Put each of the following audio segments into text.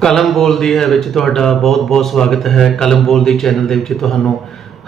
ਕਲਮ ਬੋਲਦੀ ਹੈ, ਵਿੱਚ ਤੁਹਾਡਾ ਬਹੁਤ-ਬਹੁਤ ਸਵਾਗਤ ਹੈ। ਕਲਮ ਬੋਲਦੀ ਚੈਨਲ ਦੇ ਵਿੱਚ ਤੁਹਾਨੂੰ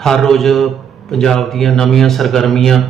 ਹਰ ਰੋਜ਼ ਪੰਜਾਬ ਦੀਆਂ ਨਵੀਆਂ ਸਰਗਰਮੀਆਂ,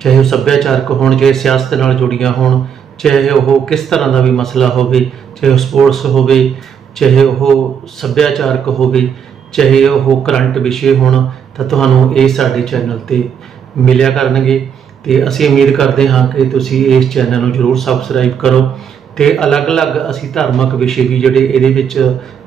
ਚਾਹੇ ਉਹ ਸੱਭਿਆਚਾਰਕ ਹੋਣ, ਚਾਹੇ ਸਿਆਸਤ ਨਾਲ ਜੁੜੀਆਂ ਹੋਣ, ਚਾਹੇ ਉਹ ਕਿਸ ਤਰ੍ਹਾਂ ਦਾ ਵੀ ਮਸਲਾ ਹੋਵੇ, ਚਾਹੇ ਉਹ ਸਪੋਰਟਸ ਹੋਵੇ, ਚਾਹੇ ਉਹ ਸੱਭਿਆਚਾਰਕ ਹੋਵੇ, ਚਾਹੇ ਉਹ ਕਰੰਟ ਵਿਸ਼ੇ ਹੋਣ, ਤਾਂ ਤੁਹਾਨੂੰ ਇਹ ਸਾਡੇ ਚੈਨਲ ਤੇ ਮਿਲਿਆ ਕਰਨਗੇ। ਤੇ ਅਸੀਂ ਉਮੀਦ ਕਰਦੇ ਹਾਂ ਕਿ ਤੁਸੀਂ ਇਸ ਚੈਨਲ ਨੂੰ ਜਰੂਰ ਸਬਸਕ੍ਰਾਈਬ ਕਰੋ। ਤੇ ਅਲੱਗ-ਅਲੱਗ ਅਸੀਂ ਧਾਰਮਿਕ ਵਿਸ਼ੇ ਵੀ ਜਿਹੜੇ ਇਹਦੇ ਵਿੱਚ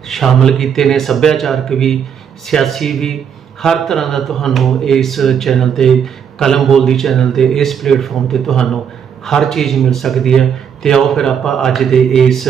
ਸ਼ਾਮਲ ਕੀਤੇ ਨੇ, ਸੱਭਿਆਚਾਰਕ ਵੀ, ਸਿਆਸੀ ਵੀ, ਹਰ ਤਰ੍ਹਾਂ ਦਾ ਤੁਹਾਨੂੰ ਇਸ ਚੈਨਲ ਤੇ, ਕਲਮ ਬੋਲਦੀ ਚੈਨਲ ਤੇ, ਇਸ ਪਲੇਟਫਾਰਮ ਤੇ ਤੁਹਾਨੂੰ ਹਰ ਚੀਜ਼ ਮਿਲ ਸਕਦੀ ਹੈ। ਤੇ ਆਓ ਫਿਰ ਆਪਾਂ ਅੱਜ ਦੇ ਇਸ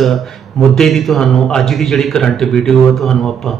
ਮੁੱਦੇ ਦੀ ਤੁਹਾਨੂੰ ਅੱਜ ਦੀ ਜਿਹੜੀ ਕਰੰਟ ਵੀਡੀਓ ਹੈ ਤੁਹਾਨੂੰ ਆਪਾਂ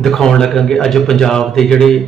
ਦਿਖਾਉਣ ਲੱਗਾਂਗੇ ਅੱਜ ਪੰਜਾਬ ਦੇ ਜਿਹੜੇ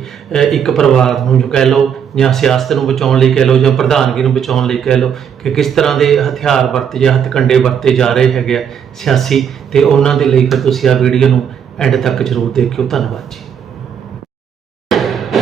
ਇੱਕ ਪਰਿਵਾਰ ਨੂੰ ਜੋ ਕਹਿ ਲਓ, ਜਾਂ ਸਿਆਸਤ ਨੂੰ ਬਚਾਉਣ ਲਈ ਕਹਿ ਲਓ, ਜਾਂ ਪ੍ਰਧਾਨਗੀ ਨੂੰ ਬਚਾਉਣ ਲਈ ਕਹਿ ਲਓ, ਕਿ ਕਿਸ ਤਰ੍ਹਾਂ ਦੇ ਹਥਿਆਰ ਵਰਤੇ ਜਾਂ ਹਥਕੰਡੇ ਵਰਤੇ ਜਾ ਰਹੇ ਹੈਗੇ ਆ ਸਿਆਸੀ, ਤੇ ਉਹਨਾਂ ਦੇ ਲਈ ਫਿਰ ਤੁਸੀਂ ਆ ਵੀਡੀਓ ਨੂੰ ਐਂਡ ਤੱਕ ਜ਼ਰੂਰ ਦੇਖਿਓ। ਧੰਨਵਾਦ ਜੀ।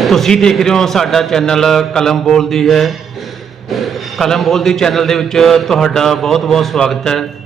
ਤੁਸੀਂ ਦੇਖ ਰਹੇ ਹੋ ਸਾਡਾ ਚੈਨਲ ਕਲਮ ਬੋਲਦੀ ਹੈ। ਕਲਮ ਬੋਲਦੀ ਚੈਨਲ ਦੇ ਵਿੱਚ ਤੁਹਾਡਾ ਬਹੁਤ-ਬਹੁਤ ਸਵਾਗਤ ਹੈ।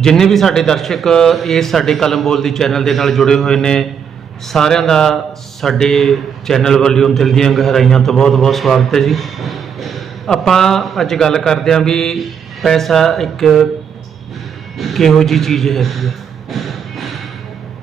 ਜਿੰਨੇ ਵੀ ਸਾਡੇ ਦਰਸ਼ਕ ਇਸ ਸਾਡੇ ਕਲਮ ਬੋਲਦੀ ਚੈਨਲ ਦੇ ਨਾਲ ਜੁੜੇ ਹੋਏ ਨੇ, ਸਾਰਿਆਂ ਦਾ ਸਾਡੇ ਚੈਨਲ ਵੱਲੋਂ ਦਿਲ ਦੀਆਂ ਗਹਿਰਾਈਆਂ ਤੋਂ ਬਹੁਤ-ਬਹੁਤ ਸਵਾਗਤ ਹੈ ਜੀ। ਆਪਾਂ ਅੱਜ ਗੱਲ ਕਰਦੇ ਹਾਂ ਵੀ ਪੈਸਾ ਇੱਕ ਕਿਹੋ ਜੀ ਚੀਜ਼ ਹੈਗੀ ਹੈ।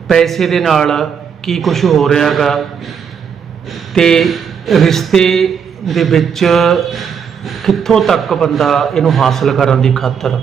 ਪੈਸੇ ਦੇ ਨਾਲ ਕੀ ਕੁਝ ਹੋ ਰਿਹਾਗਾ ਤੇ ਰਿਸ਼ਤੇ ਦੇ ਵਿੱਚ ਕਿੱਥੋਂ ਤੱਕ ਬੰਦਾ ਇਹਨੂੰ ਹਾਸਲ ਕਰਨ ਦੀ ਖਾਤਰ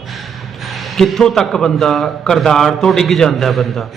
ਕਿੱਥੋਂ ਤੱਕ ਬੰਦਾ ਕਰਦਾਰ ਤੋਂ ਡਿੱਗ ਜਾਂਦਾ ਬੰਦਾ?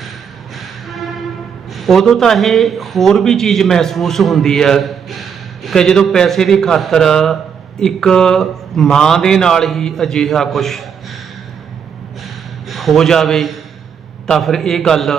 ਉਦੋਂ ਤਾਂ ਇਹ ਹੋਰ ਵੀ ਚੀਜ਼ ਮਹਿਸੂਸ ਹੁੰਦੀ ਹੈ ਕਿ ਜਦੋਂ ਪੈਸੇ ਦੀ ਖਾਤਰ ਇੱਕ ਮਾਂ ਦੇ ਨਾਲ ਹੀ ਅਜਿਹਾ ਕੁਝ ਹੋ ਜਾਵੇ, ਤਾਂ ਫਿਰ ਇਹ ਗੱਲ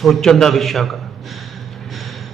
ਸੋਚਣ ਦਾ ਵਿਸ਼ਾ ਕਰ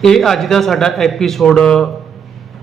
ਇਹ ਅੱਜ ਦਾ ਸਾਡਾ ਐਪੀਸੋਡ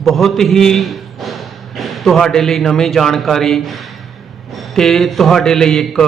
ਬਹੁਤ ਹੀ ਤੁਹਾਡੇ ਲਈ ਨਵੀਂ ਜਾਣਕਾਰੀ ਤੇ ਤੁਹਾਡੇ ਲਈ ਇੱਕ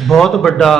ਬਹੁਤ ਵੱਡਾ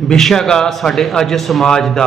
ਵਿਸ਼ਾ ਗਾ ਸਾਡੇ ਅੱਜ ਸਮਾਜ ਦਾ।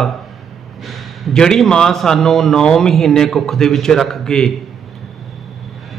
ਜਿਹੜੀ ਮਾਂ ਸਾਨੂੰ 9 ਮਹੀਨੇ ਕੁੱਖ ਦੇ ਵਿੱਚ ਰੱਖ ਕੇ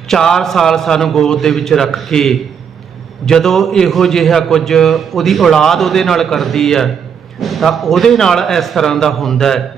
4 ਸਾਲ ਸਾਨੂੰ ਗੋਦ ਦੇ ਵਿੱਚ ਰੱਖ ਕੇ, ਜਦੋਂ ਇਹੋ ਜਿਹਾ ਕੁਝ ਉਹਦੀ ਔਲਾਦ ਉਹਦੇ ਨਾਲ ਕਰਦੀ ਹੈ ਤਾਂ ਉਹਦੇ ਨਾਲ ਇਸ ਤਰ੍ਹਾਂ ਦਾ ਹੁੰਦਾ ਹੈ,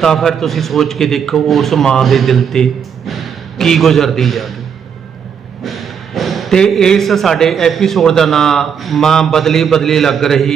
ਤਾਂ ਫਿਰ ਤੁਸੀਂ ਸੋਚ ਕੇ ਦੇਖੋ ਉਸ ਮਾਂ ਦੇ ਦਿਲ ਤੇ ਕੀ ਗੁਜ਼ਰਦੀ ਜਾਵੇ ਤੇ ਇਸ ਸਾਡੇ ਐਪੀਸੋਡ ਦਾ ਨਾਮ ਮਾਂ ਬਦਲੀ ਬਦਲੀ ਲੱਗ ਰਹੀ,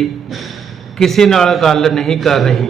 ਕਿਸੇ ਨਾਲ ਗੱਲ ਨਹੀਂ ਕਰ ਰਹੀ।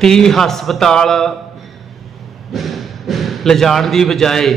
ਤੀ ਹਸਪਤਾਲ ਲਿਜਾਣ ਦੀ ਬਜਾਏ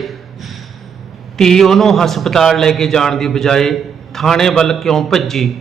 ਤੀ ਉਹਨੂੰ ਹਸਪਤਾਲ ਲੈ ਕੇ ਜਾਣ ਦੀ ਬਜਾਏ ਥਾਣੇ ਵੱਲ ਕਿਉਂ ਭੱਜੀ?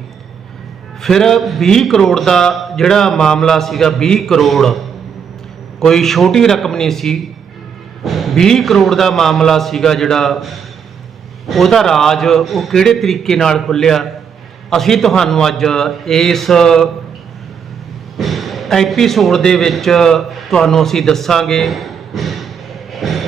ਫਿਰ 20 ਕਰੋੜ ਦਾ ਜਿਹੜਾ ਮਾਮਲਾ ਸੀਗਾ 20 ਕਰੋੜ, ਕੋਈ ਛੋਟੀ ਰਕਮ ਨਹੀਂ ਸੀ। 20 ਕਰੋੜ ਦਾ ਮਾਮਲਾ ਸੀਗਾ ਜਿਹੜਾ ਉਹਦਾ ਰਾਜ ਉਹ ਕਿਹੜੇ ਤਰੀਕੇ ਨਾਲ ਖੁੱਲਿਆ? ਅਸੀਂ ਤੁਹਾਨੂੰ ਅੱਜ ਇਸ ਐਪੀਸੋਡ ਦੇ ਵਿੱਚ ਤੁਹਾਨੂੰ ਅਸੀਂ ਦੱਸਾਂਗੇ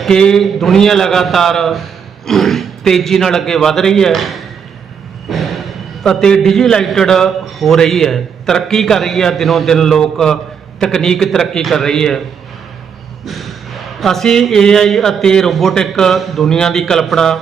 ਕਿ ਦੁਨੀਆ ਲਗਾਤਾਰ ਤੇਜ਼ੀ ਨਾਲ ਅੱਗੇ ਵਧ ਰਹੀ ਹੈ ਅਤੇ ਡਿਜੀਲਾਈਟਡ ਹੋ ਰਹੀ ਹੈ। ਤਰੱਕੀ ਕਰ ਰਹੀ ਹੈ। ਦਿਨੋਂ ਦਿਨ ਲੋਕ ਤਕਨੀਕ ਤਰੱਕੀ ਕਰ ਰਹੀ ਹੈ। ਅਸੀਂ AI ਅਤੇ ਰੋਬੋਟਿਕ ਦੁਨੀਆ ਦੀ ਕਲਪਨਾ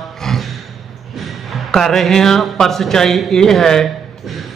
ਕਰ ਰਹੇ ਹਾਂ, ਪਰ ਸੱਚਾਈ ਇਹ ਹੈ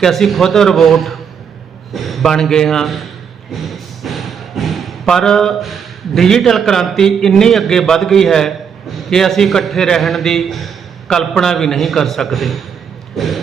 ਕਿ ਅਸੀਂ ਖੁਦ ਰੋਬੋਟ ਬਣ ਗਏ ਹਾਂ। ਪਰ ਡਿਜੀਟਲ ਕ੍ਰਾਂਤੀ ਇੰਨੀ ਅੱਗੇ ਵੱਧ ਗਈ ਹੈ ਕਿ ਅਸੀਂ ਇਕੱਠੇ ਰਹਿਣ ਦੀ ਕਲਪਨਾ ਵੀ ਨਹੀਂ ਕਰ ਸਕਦੇ।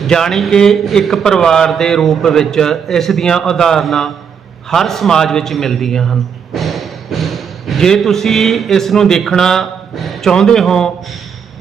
ਜਾਣੀ ਕਿ ਇੱਕ ਪਰਿਵਾਰ ਦੇ ਰੂਪ ਵਿੱਚ ਇਸ ਦੀਆਂ ਉਦਾਹਰਨਾਂ ਹਰ ਸਮਾਜ ਵਿੱਚ ਮਿਲਦੀਆਂ ਹਨ। ਜੇ ਤੁਸੀਂ ਇਸ ਨੂੰ ਦੇਖਣਾ ਚਾਹੁੰਦੇ ਹੋ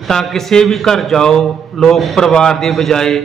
ਤਾਂ ਕਿਸੇ ਵੀ ਘਰ ਜਾਓ, ਲੋਕ ਪਰਿਵਾਰ ਦੀ ਬਜਾਏ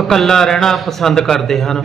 ਇਕੱਲਾ ਰਹਿਣਾ ਪਸੰਦ ਕਰਦੇ ਹਨ।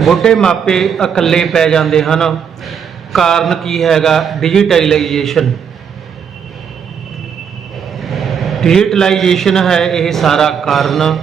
ਬੁੱਢੇ ਮਾਪੇ ਇਕੱਲੇ ਪੈ ਜਾਂਦੇ ਹਨ। ਕਾਰਨ ਕੀ ਹੈਗਾ? ਡਿਜੀਟਲਾਈਜੇਸ਼ਨ ਡਿਜੀਟਲਾਈਜੇਸ਼ਨ ਹੈ ਇਹ ਸਾਰਾ ਕਾਰਨ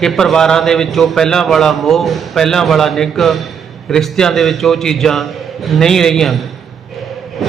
ਕਿ ਪਰਿਵਾਰਾਂ ਦੇ ਵਿੱਚੋਂ ਪਹਿਲਾਂ ਵਾਲਾ ਮੋਹ, ਪਹਿਲਾਂ ਵਾਲਾ ਨਿੱਘ, ਰਿਸ਼ਤਿਆਂ ਦੇ ਵਿੱਚ ਉਹ ਚੀਜ਼ਾਂ ਨਹੀਂ ਰਹੀਆਂ।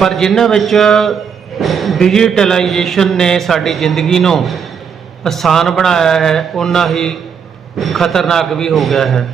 ਪਰ ਜਿਨ੍ਹਾਂ ਵਿੱਚ ਡਿਜੀਟਲਾਈਜੇਸ਼ਨ ਨੇ ਸਾਡੀ ਜ਼ਿੰਦਗੀ ਨੂੰ ਆਸਾਨ ਬਣਾਇਆ ਹੈ ਉਨਾ ਹੀ ਖਤਰਨਾਕ ਵੀ ਹੋ ਗਿਆ ਹੈ।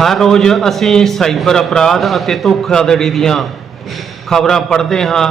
ਹਰ ਰੋਜ਼ ਅਸੀਂ ਸਾਈਬਰ ਅਪਰਾਧ ਅਤੇ ਧੋਖਾਧੜੀ ਦੀਆਂ ਖਬਰਾਂ ਪੜ੍ਹਦੇ ਹਾਂ।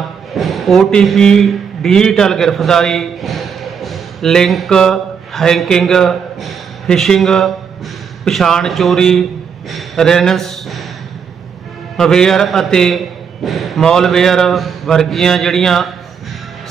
OTP ਡਿਜੀਟਲ ਗ੍ਰਿਫਤਾਰੀ, ਲਿੰਕ, ਹੈਕਿੰਗ, ਫਿਸ਼ਿੰਗ, ਪਛਾਣ ਚੋਰੀ, ਰੈਨਸ, ਅਵੇਅਰ ਅਤੇ ਮਾਲਵੇਅਰ ਵਰਗੀਆਂ ਜਿਹੜੀਆਂ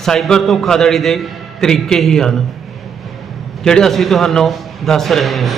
ਸਾਈਬਰ ਧੋਖਾਧੜੀ ਦੇ ਤਰੀਕੇ ਹੀ ਹਨ, ਜਿਹੜੇ ਅਸੀਂ ਤੁਹਾਨੂੰ ਦੱਸ ਰਹੇ ਹਾਂ।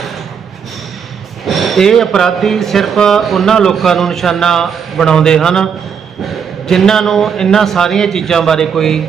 ਇਹ ਅਪਰਾਧੀ ਸਿਰਫ ਉਹਨਾਂ ਲੋਕਾਂ ਨੂੰ ਨਿਸ਼ਾਨਾ ਬਣਾਉਂਦੇ ਹਨ, ਜਿਨ੍ਹਾਂ ਨੂੰ ਇਹਨਾਂ ਸਾਰੀਆਂ ਚੀਜ਼ਾਂ ਬਾਰੇ ਕੋਈ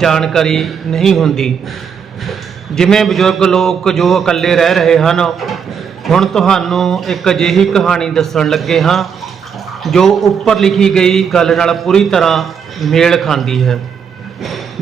ਜਾਣਕਾਰੀ ਨਹੀਂ ਹੁੰਦੀ। ਜਿਵੇਂ ਬਜ਼ੁਰਗ ਲੋਕ ਜੋ ਇਕੱਲੇ ਰਹਿ ਰਹੇ ਹਨ, ਹੁਣ ਤੁਹਾਨੂੰ ਇੱਕ ਅਜਿਹੀ ਕਹਾਣੀ ਦੱਸਣ ਲੱਗੇ ਹਾਂ ਜੋ ਉੱਪਰ ਲਿਖੀ ਗਈ ਗੱਲ ਨਾਲ ਪੂਰੀ ਤਰ੍ਹਾਂ ਮੇਲ ਖਾਂਦੀ ਹੈ।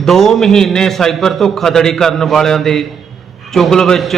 2 ਮਹੀਨੇ ਸਾਈਬਰ ਧੋਖਾਧੜੀ ਕਰਨ ਵਾਲਿਆਂ ਦੇ ਚੁਗਲ ਵਿੱਚ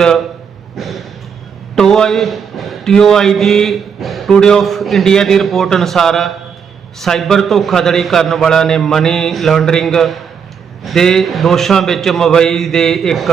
ਟੋਆਈ ਟੀਓਆਈ ਦੀ ਟੂਡੇ ਆਫ ਇੰਡੀਆ ਦੀ ਰਿਪੋਰਟ ਅਨੁਸਾਰ ਸਾਈਬਰ ਧੋਖਾਧੜੀ ਕਰਨ ਵਾਲਿਆਂ ਨੇ ਮਨੀ ਲਾਂਡਰਿੰਗ ਦੇ ਦੋਸ਼ਾਂ ਵਿੱਚ ਮੁੰਬਈ ਦੇ ਇੱਕ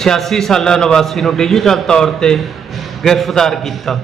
86 ਸਾਲਾ ਨਿਵਾਸੀ ਨੂੰ ਡਿਜੀਟਲ ਤੌਰ ਤੇ ਗ੍ਰਿਫਤਾਰ ਕੀਤਾ।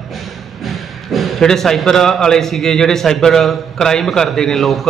ਜਿਹੜੇ ਸਾਈਬਰ ਵਾਲੇ ਸੀਗੇ, ਜਿਹੜੇ ਸਾਈਬਰ ਕ੍ਰਾਈਮ ਕਰਦੇ ਨੇ ਲੋਕ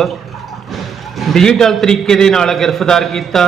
ਡਿਜੀਟਲ ਤਰੀਕੇ ਦੇ ਨਾਲ ਗ੍ਰਿਫਤਾਰ ਕੀਤਾ।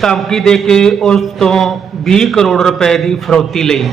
ਧਮਕੀ ਦੇ ਕੇ ਉਸ ਤੋਂ 20 ਕਰੋੜ ਰੁਪਏ ਦੀ ਫਰੋਤੀ ਲਈ।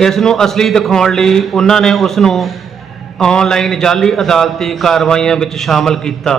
ਇਸ ਨੂੰ ਅਸਲੀ ਦਿਖਾਉਣ ਲਈ ਉਹਨਾਂ ਨੇ ਉਸ ਨੂੰ ਆਨਲਾਈਨ ਜਾਲੀ ਅਦਾਲਤੀ ਕਾਰਵਾਈਆਂ ਵਿੱਚ ਸ਼ਾਮਲ ਕੀਤਾ।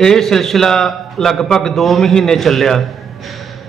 ਇਹ ਸਿਲਸਿਲਾ ਲਗਭਗ 2 ਮਹੀਨੇ ਚੱਲਿਆ।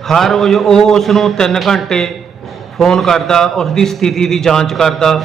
ਹਰ ਰੋਜ਼ ਉਹ ਉਸ ਨੂੰ 3 ਘੰਟੇ ਫੋਨ ਕਰਦਾ ਉਸ ਦੀ ਸਥਿਤੀ ਦੀ ਜਾਂਚ ਕਰਦਾ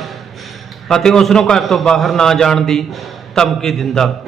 ਅਤੇ ਉਸ ਨੂੰ ਘਰ ਤੋਂ ਬਾਹਰ ਨਾ ਜਾਣ ਦੀ ਧਮਕੀ ਦਿੰਦਾ।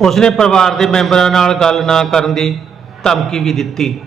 ਉਸਨੇ ਪਰਿਵਾਰ ਦੇ ਮੈਂਬਰਾਂ ਨਾਲ ਗੱਲ ਨਾ ਕਰਨ ਦੀ ਧਮਕੀ ਵੀ ਦਿੱਤੀ।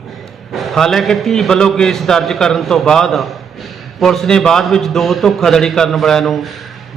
ਹਾਲਾਂਕਿ ਧੀ ਵੱਲੋਂ ਕੇਸ ਦਰਜ ਕਰਨ ਤੋਂ ਬਾਅਦ ਪੁਲਿਸ ਨੇ ਬਾਅਦ ਵਿੱਚ ਦੋ ਧੋਖਾਧੜੀ ਕਰਨ ਵਾਲਿਆਂ ਨੂੰ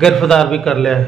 ਗ੍ਰਿਫਤਾਰ ਵੀ ਕਰ ਲਿਆ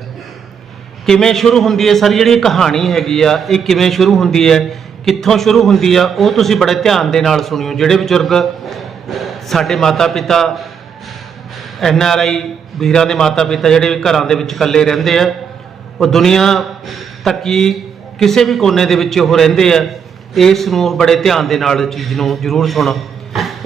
ਕਿਵੇਂ ਸ਼ੁਰੂ ਹੁੰਦੀ ਹੈ ਸਰ ਜਿਹੜੀ ਕਹਾਣੀ ਹੈਗੀ ਆ, ਇਹ ਕਿਵੇਂ ਸ਼ੁਰੂ ਹੁੰਦੀ ਹੈ, ਕਿੱਥੋਂ ਸ਼ੁਰੂ ਹੁੰਦੀ ਆ, ਉਹ ਤੁਸੀਂ ਬੜੇ ਧਿਆਨ ਦੇ ਨਾਲ ਸੁਣਿਓ। ਜਿਹੜੇ ਬਜ਼ੁਰਗ ਸਾਡੇ ਮਾਤਾ ਪਿਤਾ ਐਨ ਆਰ ਆਈ ਵੀਰਾਂ ਦੇ ਮਾਤਾ ਪਿਤਾ ਜਿਹੜੇ ਘਰਾਂ ਦੇ ਵਿੱਚ ਇਕੱਲੇ ਰਹਿੰਦੇ ਆ, ਉਹ ਦੁਨੀਆ ਤੱਕ ਹੀ ਕਿਸੇ ਵੀ ਕੋਨੇ ਦੇ ਵਿੱਚ ਉਹ ਰਹਿੰਦੇ ਆ, ਇਸ ਨੂੰ ਉਹ ਬੜੇ ਧਿਆਨ ਦੇ ਨਾਲ ਚੀਜ਼ ਨੂੰ ਜ਼ਰੂਰ ਸੁਣੋ।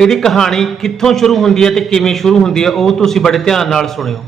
ਇਹਦੀ ਕਹਾਣੀ ਕਿੱਥੋਂ ਸ਼ੁਰੂ ਹੁੰਦੀ ਹੈ ਤੇ ਕਿਵੇਂ ਸ਼ੁਰੂ ਹੁੰਦੀ ਹੈ, ਉਹ ਤੁਸੀਂ ਬੜੇ ਧਿਆਨ ਨਾਲ ਸੁਣਿਓ।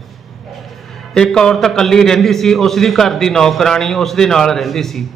ਇੱਕ ਔਰਤ ਇਕੱਲੀ ਰਹਿੰਦੀ ਸੀ, ਉਸ ਦੀ ਘਰ ਦੀ ਨੌਕਰਾਨੀ ਉਸ ਦੇ ਨਾਲ ਰਹਿੰਦੀ ਸੀ।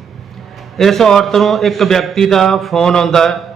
ਇਸ ਔਰਤ ਨੂੰ ਇੱਕ ਵਿਅਕਤੀ ਦਾ ਫੋਨ ਆਉਂਦਾ,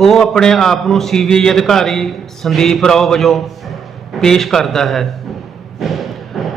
ਉਹ ਆਪਣੇ ਆਪ ਨੂੰ ਸੀਬੀਆਈ ਅਧਿਕਾਰੀ ਸੰਦੀਪ ਰਾਓ ਵਜੋਂ ਪੇਸ਼ ਕਰਦਾ ਹੈ।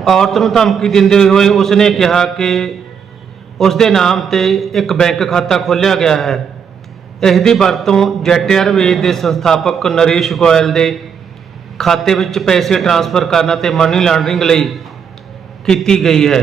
ਔਰਤ ਨੂੰ ਧਮਕੀ ਦਿੰਦੇ ਹੋਏ ਉਸਨੇ ਕਿਹਾ ਕਿ ਉਸ ਦੇ ਨਾਮ ਤੇ ਇੱਕ ਬੈਂਕ ਖਾਤਾ ਖੋਲ੍ਹਿਆ ਗਿਆ ਹੈ। ਇਸ ਦੀ ਵਰਤੋਂ ਜੈਟ 에ਅਰਵੇਜ਼ ਦੇ ਸੰਸਥਾਪਕ ਨਰੇਸ਼ ਗੋਇਲ ਦੇ ਖਾਤੇ ਵਿੱਚ ਪੈਸੇ ਟ੍ਰਾਂਸਫਰ ਕਰਨ ਅਤੇ ਮਨੀ ਲਾਂਡਰਿੰਗ ਲਈ ਕੀਤੀ ਗਈ ਹੈ।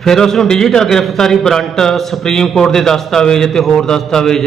ਫਿਰ ਉਸ ਨੂੰ ਡਿਜੀਟਲ ਗ੍ਰਿਫਤਾਰੀ ਵਾਰੰਟ ਸੁਪਰੀਮ ਕੋਰਟ ਦੇ ਦਸਤਾਵੇਜ਼ ਅਤੇ ਹੋਰ ਦਸਤਾਵੇਜ਼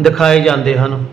ਦਿਖਾਏ ਜਾਂਦੇ ਹਨ।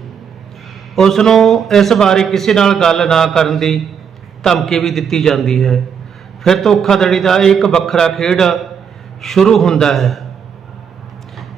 ਉਸ ਨੂੰ ਇਸ ਬਾਰੇ ਕਿਸੇ ਨਾਲ ਗੱਲ ਨਾ ਕਰਨ ਦੀ ਧਮਕੀ ਵੀ ਦਿੱਤੀ ਜਾਂਦੀ ਹੈ। ਫਿਰ ਧੋਖਾਧੜੀ ਦਾ ਇੱਕ ਵੱਖਰਾ ਖੇਡ ਸ਼ੁਰੂ ਹੁੰਦਾ ਹੈ।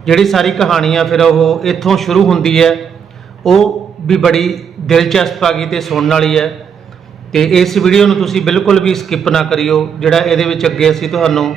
ਜਿਹੜੀ ਸਾਰੀ ਕਹਾਣੀ ਆ ਫਿਰ ਉਹ ਇੱਥੋਂ ਸ਼ੁਰੂ ਹੁੰਦੀ ਹੈ। ਉਹ ਵੀ ਬੜੀ ਦਿਲਚਸਪ ਆ ਗਈ ਤੇ ਸੁਣਨ ਵਾਲੀ ਹੈ। ਤੇ ਇਸ ਵੀਡੀਓ ਨੂੰ ਤੁਸੀਂ ਬਿਲਕੁਲ ਵੀ ਸਕਿਪ ਨਾ ਕਰਿਓ, ਜਿਹੜਾ ਇਹਦੇ ਵਿੱਚ ਅੱਗੇ ਅਸੀਂ ਤੁਹਾਨੂੰ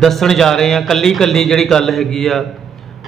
ਦੱਸਣ ਜਾ ਰਹੇ ਹਾਂ। ਕੱਲੀ ਕੱਲੀ ਜਿਹੜੀ ਗੱਲ ਹੈਗੀ ਆ,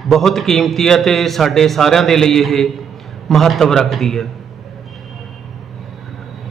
ਬਹੁਤ ਕੀਮਤੀ ਹੈ ਤੇ ਸਾਡੇ ਸਾਰਿਆਂ ਦੇ ਲਈ ਇਹ ਮਹੱਤਵ ਰੱਖਦੀ ਹੈ।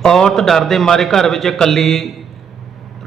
ਔਰਤ ਡਰ ਦੇ ਮਾਰੇ ਘਰ ਵਿੱਚ ਇਕੱਲੀ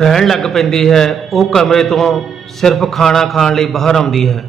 ਰਹਿਣ ਲੱਗ ਪੈਂਦੀ ਹੈ। ਉਹ ਕਮਰੇ ਤੋਂ ਸਿਰਫ ਖਾਣਾ ਖਾਣ ਲਈ ਬਾਹਰ ਆਉਂਦੀ ਹੈ।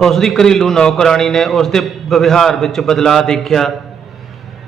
ਉਸ ਦੀ ਘਰੇਲੂ ਨੌਕਰਾਨੀ ਨੇ ਉਸ ਦੇ ਵਿਵਹਾਰ ਵਿੱਚ ਬਦਲਾਅ ਦੇਖਿਆ।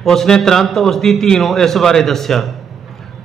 ਉਸ ਨੇ ਤੁਰੰਤ ਉਸ ਦੀ ਧੀ ਨੂੰ ਇਸ ਬਾਰੇ ਦੱਸਿਆ।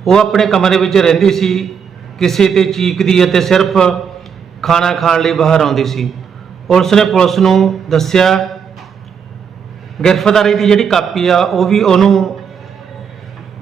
ਉਹ ਆਪਣੇ ਕਮਰੇ ਵਿੱਚ ਰਹਿੰਦੀ ਸੀ। ਕਿਸੇ ਤੇ ਚੀਕਦੀ ਅਤੇ ਸਿਰਫ ਖਾਣਾ ਖਾਣ ਲਈ ਬਾਹਰ ਆਉਂਦੀ ਸੀ। ਉਸ ਨੇ ਪੁਲਿਸ ਨੂੰ ਦੱਸਿਆ, ਗ੍ਰਿਫਤਾਰੀ ਦੀ ਜਿਹੜੀ ਕਾਪੀ ਆ, ਉਹ ਵੀ ਉਹਨੂੰ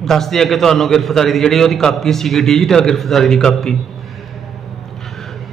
ਦੱਸਦੀ ਆ ਕਿ ਤੁਹਾਨੂੰ ਗ੍ਰਿਫਤਾਰੀ ਦੀ ਜਿਹੜੀ ਉਹਦੀ ਕਾਪੀ ਸੀਗੀ ਡਿਜੀਟਲ ਗ੍ਰਿਫਤਾਰੀ ਦੀ ਕਾਪੀ।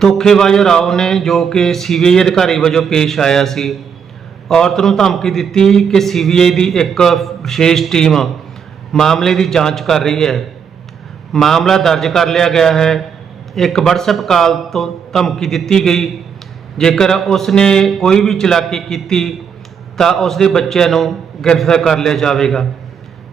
ਧੋਖੇਬਾਜ਼ ਰਾਓ ਨੇ ਜੋ ਕਿ ਸੀਬੀਆਈ ਅਧਿਕਾਰੀ ਵਜੋਂ ਪੇਸ਼ ਆਇਆ ਸੀ, ਔਰਤ ਨੂੰ ਧਮਕੀ ਦਿੱਤੀ ਕਿ ਸੀਬੀਆਈ ਦੀ ਇੱਕ ਵਿਸ਼ੇਸ਼ ਟੀਮ ਮਾਮਲੇ ਦੀ ਜਾਂਚ ਕਰ ਰਹੀ ਹੈ। ਮਾਮਲਾ ਦਰਜ ਕਰ ਲਿਆ ਗਿਆ ਹੈ। ਇੱਕ WhatsApp ਕਾਲ ਤੋਂ ਧਮਕੀ ਦਿੱਤੀ ਗਈ। ਜੇਕਰ ਉਸਨੇ ਕੋਈ ਵੀ ਚਲਾਕੀ ਕੀਤੀ, ਤਾਂ ਉਸਦੇ ਬੱਚਿਆਂ ਨੂੰ ਗ੍ਰਿਫਤਾਰ ਕਰ ਲਿਆ ਜਾਵੇਗਾ।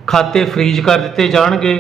ਖਾਤੇ ਫ੍ਰੀਜ਼ ਕਰ ਦਿੱਤੇ ਜਾਣਗੇ।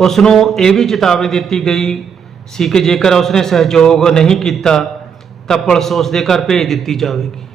ਉਸ ਨੂੰ ਇਹ ਵੀ ਚੇਤਾਵਨੀ ਦਿੱਤੀ ਗਈ ਸੀ ਕਿ ਜੇਕਰ ਉਸਨੇ ਸਹਿਯੋਗ ਨਹੀਂ ਕੀਤਾ, ਤਾਂ ਪੁਲਿਸ ਉਸ ਦੇ ਘਰ ਭੇਜ ਦਿੱਤੀ ਜਾਵੇਗੀ।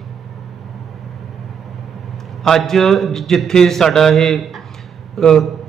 ਅੱਜ ਜਿੱਥੇ ਸਾਡਾ ਇਹ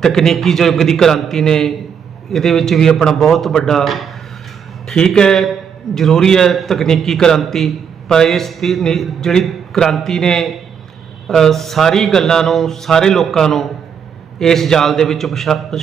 ਤਕਨੀਕੀ ਯੁੱਗ ਦੀ ਕ੍ਰਾਂਤੀ ਨੇ, ਇਹਦੇ ਵਿੱਚ ਵੀ ਆਪਣਾ ਬਹੁਤ ਵੱਡਾ ਠੀਕ ਹੈ, ਜ਼ਰੂਰੀ ਹੈ ਤਕਨੀਕੀ ਕ੍ਰਾਂਤੀ, ਪਰ ਇਸ ਦੀ ਜਿਹੜੀ ਕ੍ਰਾਂਤੀ ਨੇ ਸਾਰੀ ਗੱਲਾਂ ਨੂੰ, ਸਾਰੇ ਲੋਕਾਂ ਨੂੰ ਇਸ ਜਾਲ ਦੇ ਵਿੱਚ ਫਸਾ-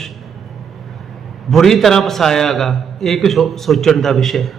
ਬੁਰੀ ਤਰ੍ਹਾਂ ਫਸਾਇਆ ਹੈਗਾ, ਇਹ ਇੱਕ ਸੋ- ਸੋਚਣ ਦਾ ਵਿਸ਼ਾ ਹੈ।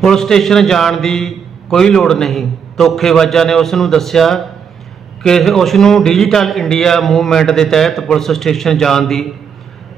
ਪੁਲਿਸ ਸਟੇਸ਼ਨ ਜਾਣ ਦੀ ਕੋਈ ਲੋੜ ਨਹੀਂ। ਧੋਖੇਬਾਜ਼ਾਂ ਨੇ ਉਸ ਨੂੰ ਦੱਸਿਆ ਕਿ ਉਸ ਨੂੰ ਡਿਜੀਟਲ ਇੰਡੀਆ ਮੂਵਮੈਂਟ ਦੇ ਤਹਿਤ ਪੁਲਿਸ ਸਟੇਸ਼ਨ ਜਾਣ ਦੀ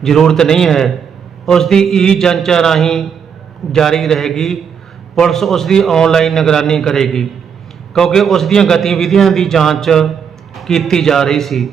ਜ਼ਰੂਰਤ ਨਹੀਂ ਹੈ। ਉਸ ਦੀ ਈ ਜਾਂਚਾਂ ਰਾਹੀਂ ਜਾਰੀ ਰਹੇਗੀ। ਪੁਲਿਸ ਉਸ ਦੀ ਆਨਲਾਈਨ ਨਿਗਰਾਨੀ ਕਰੇਗੀ, ਕਿਉਂਕਿ ਉਸ ਦੀਆਂ ਗਤੀਵਿਧੀਆਂ ਦੀ ਜਾਂਚ ਕੀਤੀ ਜਾ ਰਹੀ ਸੀ।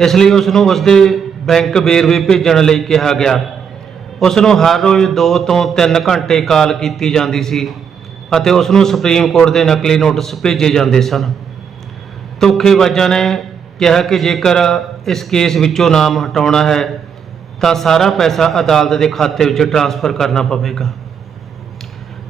ਇਸ ਲਈ ਉਸ ਨੂੰ ਉਸ ਦੇ ਬੈਂਕ ਵੇਰਵੇ ਭੇਜਣ ਲਈ ਕਿਹਾ ਗਿਆ। ਉਸ ਨੂੰ ਹਰ ਰੋਜ਼ 2 ਤੋਂ 3 ਘੰਟੇ ਕਾਲ ਕੀਤੀ ਜਾਂਦੀ ਸੀ ਅਤੇ ਉਸ ਨੂੰ ਸੁਪਰੀਮ ਕੋਰਟ ਦੇ ਨਕਲੀ ਨੋਟਿਸ ਭੇਜੇ ਜਾਂਦੇ ਸਨ। ਧੋਖੇਬਾਜ਼ਾਂ ਨੇ ਕਿਹਾ ਕਿ ਜੇਕਰ ਇਸ ਕੇਸ ਵਿੱਚੋਂ ਨਾਮ ਹਟਾਉਣਾ ਹੈ, ਤਾਂ ਸਾਰਾ ਪੈਸਾ ਅਦਾਲਤ ਦੇ ਖਾਤੇ ਵਿੱਚ ਟ੍ਰਾਂਸਫਰ ਕਰਨਾ ਪਵੇਗਾ।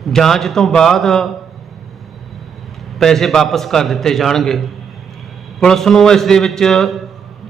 ਜਾਂਚ ਤੋਂ ਬਾਅਦ ਪੈਸੇ ਵਾਪਸ ਕਰ ਦਿੱਤੇ ਜਾਣਗੇ। ਪੁਲਿਸ ਨੂੰ ਇਸ ਦੇ ਵਿੱਚ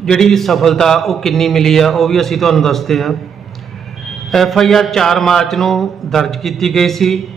ਜਿਹੜੀ ਸਫਲਤਾ ਉਹ ਕਿੰਨੀ ਮਿਲੀ ਆ, ਉਹ ਵੀ ਅਸੀਂ ਤੁਹਾਨੂੰ ਦੱਸਦੇ ਹਾਂ ਐਫ ਆਈ ਆਰ 4 ਮਾਰਚ ਨੂੰ ਦਰਜ ਕੀਤੀ ਗਈ ਸੀ।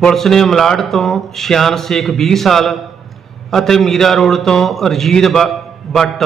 ਪੁਲਿਸ ਨੇ ਮਲਾੜ ਤੋਂ ਸ਼ਿਆਨ ਸ਼ੇਖ 20 ਸਾਲ ਅਤੇ ਮੀਰਾ ਰੋਡ ਤੋਂ ਰਜੀਦ ਬ- ਬੱਟ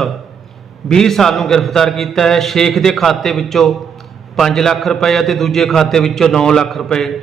20 ਸਾਲ ਨੂੰ ਗ੍ਰਿਫਤਾਰ ਕੀਤਾ ਹੈ। ਸ਼ੇਖ ਦੇ ਖਾਤੇ ਵਿੱਚੋਂ 5 ਲੱਖ ਰੁਪਏ ਅਤੇ ਦੂਜੇ ਖਾਤੇ ਵਿੱਚੋਂ 9 ਲੱਖ ਰੁਪਏ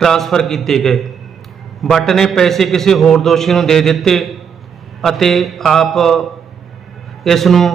ਟ੍ਰਾਂਸਫਰ ਕੀਤੇ ਗਏ। ਬੱਟ ਨੇ ਪੈਸੇ ਕਿਸੇ ਹੋਰ ਦੋਸ਼ੀ ਨੂੰ ਦੇ ਦਿੱਤੇ ਅਤੇ ਆਪ ਇਸ ਨੂੰ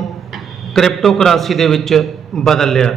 ਕ੍ਰਿਪਟੋ ਕਰੰਸੀ ਦੇ ਵਿੱਚ ਬਦਲ ਲਿਆ।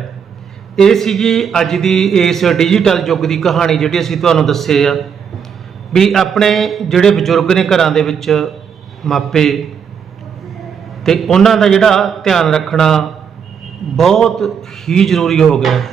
ਇਹ ਸੀਗੀ ਅੱਜ ਦੀ ਇਸ ਡਿਜੀਟਲ ਯੁੱਗ ਦੀ ਕਹਾਣੀ ਜਿਹੜੀ ਅਸੀਂ ਤੁਹਾਨੂੰ ਦੱਸੇ ਆ ਵੀ ਆਪਣੇ ਜਿਹੜੇ ਬਜ਼ੁਰਗ ਨੇ ਘਰਾਂ ਦੇ ਵਿੱਚ ਮਾਪੇ ਤੇ ਉਹਨਾਂ ਦਾ ਜਿਹੜਾ ਧਿਆਨ ਰੱਖਣਾ ਬਹੁਤ ਹੀ ਜ਼ਰੂਰੀ ਹੋ ਗਿਆ। ਹੈ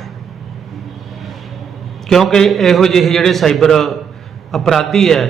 ਕਿਉਂਕਿ ਇਹੋ ਜਿਹੇ ਜਿਹੜੇ ਸਾਈਬਰ ਅਪਰਾਧੀ ਹੈ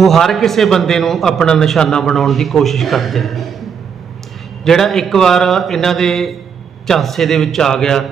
ਉਹ ਹਰ ਕਿਸੇ ਬੰਦੇ ਨੂੰ ਆਪਣਾ ਨਿਸ਼ਾਨਾ ਬਣਾਉਣ ਦੀ ਕੋਸ਼ਿਸ਼ ਕਰਦੇ ਹੈ ਜਿਹੜਾ ਇੱਕ ਵਾਰ ਇਹਨਾਂ ਦੇ ਝਾਂਸੇ ਦੇ ਵਿੱਚ ਆ ਗਿਆ,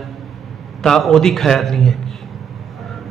ਤਾਂ ਉਹਦੀ ਖੈਰ ਨਹੀਂ ਹੈ।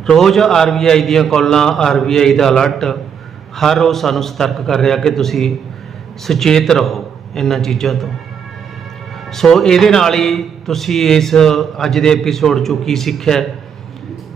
ਰੋਜ਼ ਆਰਬੀਆਈ ਦੀਆਂ ਕਾਲਾਂ ਆਰਬੀਆਈ ਦਾ ਅਲਰਟ, ਹਰ ਰੋਜ਼ ਸਾਨੂੰ ਸਤਰਕ ਕਰ ਰਿਹਾ ਕਿ ਤੁਸੀਂ ਸੁਚੇਤ ਰਹੋ ਇਹਨਾਂ ਚੀਜ਼ਾਂ ਤੋਂ। ਸੋ ਇਹਦੇ ਨਾਲ ਹੀ ਤੁਸੀਂ ਇਸ ਅੱਜ ਦੇ ਐਪੀਸੋਡ ਚੋਂ ਕੀ ਸਿੱਖਿਆ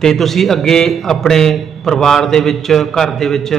ਤੇ ਤੁਸੀਂ ਅੱਗੇ ਆਪਣੇ ਪਰਿਵਾਰ ਦੇ ਵਿੱਚ, ਘਰ ਦੇ ਵਿੱਚ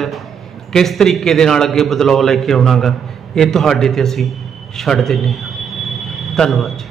ਕਿਸ ਤਰੀਕੇ ਦੇ ਨਾਲ ਅੱਗੇ ਬਦਲਾਅ ਲੈ ਕੇ ਆਉਣਾਗਾ, ਇਹ ਤੁਹਾਡੇ ਤੇ ਅਸੀਂ ਛੱਡ ਦਿੰਦੇ ਹਾਂ। ਧੰਨਵਾਦ ਜੀ।